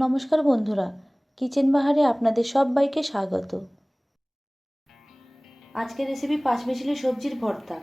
নমস্কার বন্ধুরা, কিচেন বাহারে আপনাদের সবাইকে স্বাগত। আজকের রেসিপি পাঁচ মিশালি সবজির ভর্তা।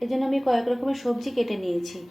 এজন্য আমি কয়েক রকমের সবজি কেটে নিয়েছি।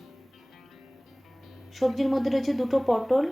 সবজির মধ্যে রয়েছে দুটো পটল,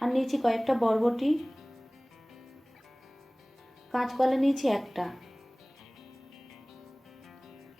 আর নিয়েছি কয়েকটা বরবটি। কাঁচকলা নিয়েছি একটা।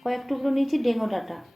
কয়েক টুকরো নিয়েছি ডেঙ্গো ডাঁটা।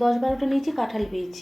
দশ বারোটা নিয়েছি, কাঁঠাল বীজ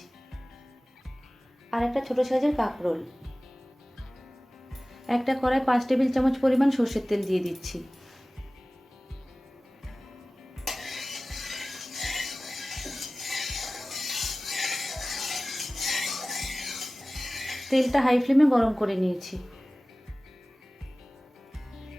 আর একটা ছোটো সাইজের কাঁকরোল। একটা কড়াই পাঁচ টেবিল চামচ পরিমাণ সর্ষের তেল দিয়ে দিচ্ছি। তেলটা হাই ফ্লেমে গরম করে নিয়েছি।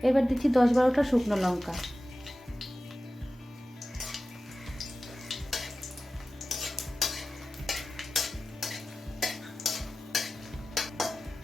এবার দিচ্ছি দশ বারোটা শুকনো লঙ্কা।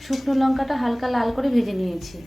শুকনো লঙ্কাটা হালকা লাল করে ভেজে নিয়েছি।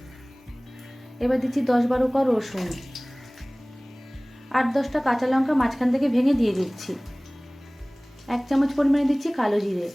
এবার দিচ্ছি দশ বারো কর রসুন। আট দশটা কাঁচা লঙ্কা মাঝখান থেকে ভেঙে দিয়ে দিচ্ছি। এক চামচ পরিমাণে দিচ্ছি কালো জিরে।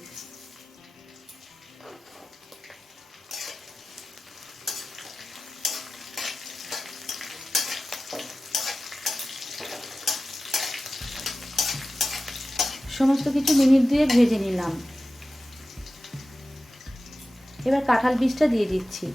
সমস্ত কিছু মিনিট দিয়ে ভেজে নিলাম। এবার কাঁঠাল বীজটা দিয়ে দিচ্ছি।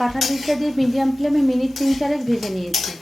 কাঁঠাল বীজটা দিয়ে মিডিয়াম ফ্লেমে মিনিট তিন চারেক ভেজে নিয়েছি।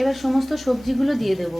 এবার সমস্ত সবজিগুলো দিয়ে দেবো।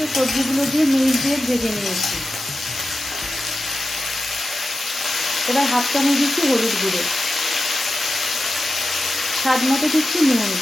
সমস্ত সবজিগুলো দিয়ে মিনিট দিয়ে ভেজে নিয়েছি। এবার হাফ চামচ দিচ্ছি হলুদ গুঁড়ো। স্বাদ মতো দিচ্ছি নুন।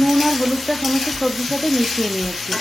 নুন আর হলুদটা সমস্ত সবজির সাথে মিশিয়ে নিয়েছি।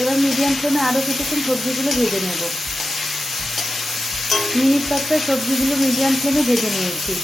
এবার মিডিয়াম ফ্লেমে আরও কিছুক্ষণ সবজিগুলো ভেজে নেব। মিনিট পাঁচটা সবজিগুলো মিডিয়াম ফ্লেমে ভেজে নিয়েছি।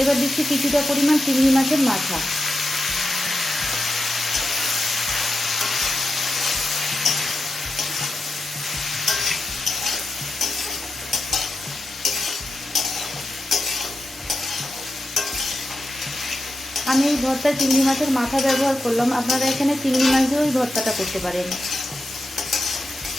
এবার দিচ্ছি কিছুটা পরিমাণ চিংড়ি মাছের মাথা আমি এই ভর্তায় চিংড়ি মাছের মাথা ব্যবহার করলাম। আপনারা এখানে চিংড়ি মাছ দিয়েও এই ভর্তাটা করতে পারেন।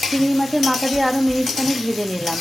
চিংড়ি মাছের মাথা দিয়ে আরও মিনিট খানেক ভেজে নিলাম।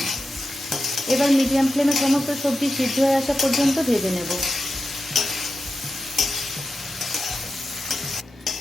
এবার মিডিয়াম ফ্লেমে সমস্ত সবজি সিদ্ধ হয়ে আসা পর্যন্ত ভেজে নেব।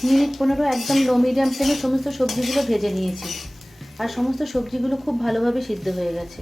মিনিট পনেরো একদম লো মিডিয়াম ফ্লেমে সমস্ত সবজিগুলো ভেজে নিয়েছি। আর সমস্ত সবজিগুলো খুব ভালোভাবে সিদ্ধ হয়ে গেছে।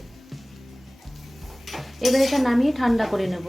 এবার এটা নামিয়ে ঠান্ডা করে নেব।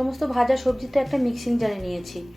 সমস্ত ভাজা সবজিতে একটা মিক্সিং জারে নিয়েছি।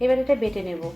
এবার এটা বেটে নেব।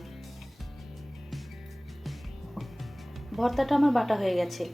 ভর্তাটা আমার বাটা হয়ে গেছে।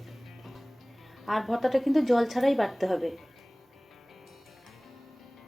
আর ভর্তাটা কিন্তু জল ছাড়াই বাটতে হবে।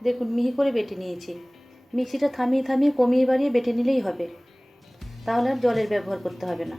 দেখুন, মিহি করে বেটে নিয়েছি। মিক্সিটা থামিয়ে থামিয়ে কমিয়ে বাড়িয়ে বেটে নিলেই হবে। তাহলে আর জলের ব্যবহার করতে হবে না।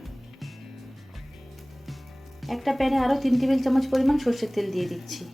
একটা প্যানে আরও তিন টেবিল চামচ পরিমাণ সর্ষের তেল দিয়ে দিচ্ছি।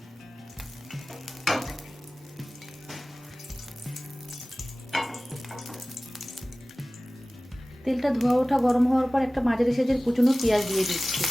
তেলটা ধোয়া ওঠা গরম হওয়ার পর একটা মাঝারি সাইজের কুচুনো পেঁয়াজ দিয়ে দিচ্ছি।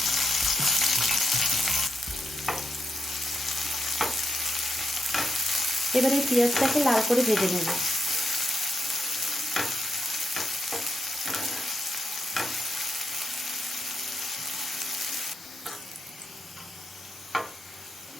এবার এই পেঁয়াজটাকে লাল করে ভেজে নেব।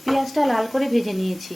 পেঁয়াজটা লাল করে ভেজে নিয়েছি।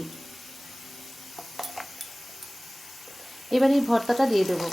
এবার এই ভর্তাটা দিয়ে দেবো।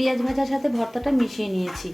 পেঁয়াজ ভাজার সাথে ভর্তাটা মিশিয়ে নিয়েছি।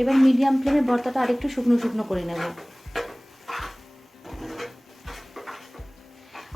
এবার মিডিয়াম ফ্লেমে ভর্তাটা আরেকটু শুকনো শুকনো করে নেব।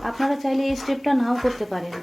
আপনারা চাইলে এই স্টেপটা নাও করতে পারেন।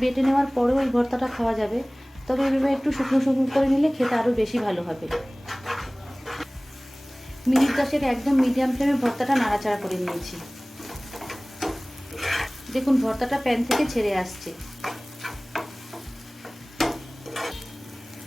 বেটে নেওয়ার পরেও এই ভর্তাটা খাওয়া যাবে, তবে এভাবে একটু শুকনো শুকনো করে নিলে খেতে আরও বেশি ভালো হবে। মিনিট দশেক একদম মিডিয়াম ফ্লেমে ভর্তাটা নাড়াচাড়া করে নিয়েছি। দেখুন, ভর্তাটা প্যান থেকে ছেড়ে আসছে।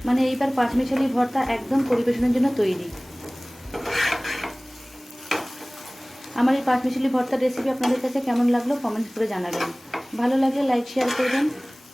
মানে এইবার পাঁচমিশালি ভর্তা একদম পরিবেশনের জন্য তৈরি। আমার এই পাঁচমিশালি ভর্তার রেসিপি আপনাদের কাছে কেমন লাগল কমেন্ট করে জানাবেন। ভালো লাগলে লাইক শেয়ার করবেন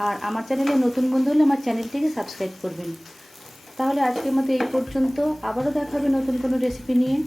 আর আমার চ্যানেলে নতুন বন্ধু হলে আমার চ্যানেলটিকে সাবস্ক্রাইব করবেন। তাহলে আজকের মতো এই পর্যন্ত। আবারও দেখা হবে নতুন কোনো রেসিপি নিয়ে।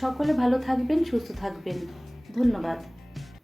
সকলে ভালো থাকবেন, সুস্থ থাকবেন। ধন্যবাদ।